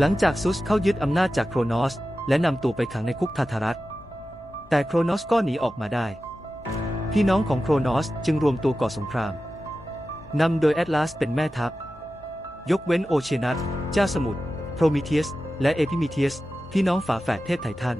หลังจากซุสเข้ายึดอำนาจจากโครนอส และนำตัวไปขังในคุกทาทารัสแต่โครนอสก็หนีออกมาได้ พี่น้องของโครนอสจึงรวมตัวก่อสงครามนำโดยแอตลาสเป็นแม่ทัพ ยกเว้นโอเชียนัสเจ้าสมุทรโพรมิเทียส และเอพิมิเทียส พี่น้องฝาแฝดเทพไททัน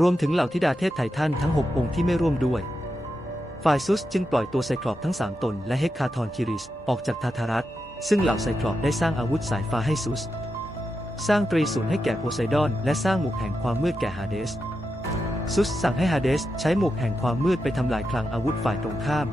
รวมถึงเหล่าธิดาเทพไททันทั้ง 6 องค์ที่ไม่ร่วมด้วย ฝ่ายซุสจึงปล่อยตัวไซคลอปทั้ง 3 ตนและเฮกคาทอนคิริส ออกจากทาทารัสซึ่งเหล่าไซคลอปได้สร้างอาวุธสายฟ้าให้ซุส สร้างตรีศูนย์ให้แก่โพไซดอน และสร้างหมวกแห่งความมืดแก่ฮาเดส ซุสสั่งให้ฮาเดสใช้หมวกแห่งความมืดไปทำลายคลังอาวุธฝ่ายตรงข้าม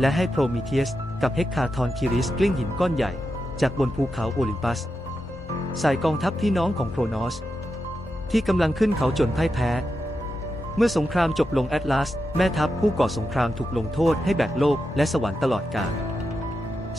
และให้โพรมิเทียสกับเฮกคาทอนคิริสกลิ้งหินก้อนใหญ่ จากบนภูเขาโอลิมปัส ใส่กองทัพพี่น้องของโครนอส ที่กำลังขึ้นเขาจนพ่ายแพ้ เมื่อสงครามจบลงแอตลาส แม่ทัพผู้ก่อสงครามถูกลงโทษให้แบกโลกและสวรรค์ตลอดกาล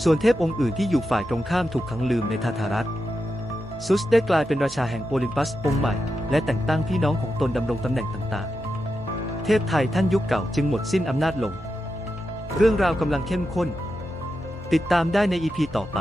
ส่วนเทพองค์อื่นที่อยู่ฝ่ายตรงข้ามถูกขังลืมในทาทารัส ซุสได้กลายเป็นราชาแห่งโอลิมปัสองค์ใหม่ และแต่งตั้งพี่น้องของตนดำรงตำแหน่งต่างๆ เทพไทยท่านยุคเก่าจึงหมดสิ้นอำนาจลง เรื่องราวกำลังเข้มข้น ติดตามได้ในอีพีต่อไป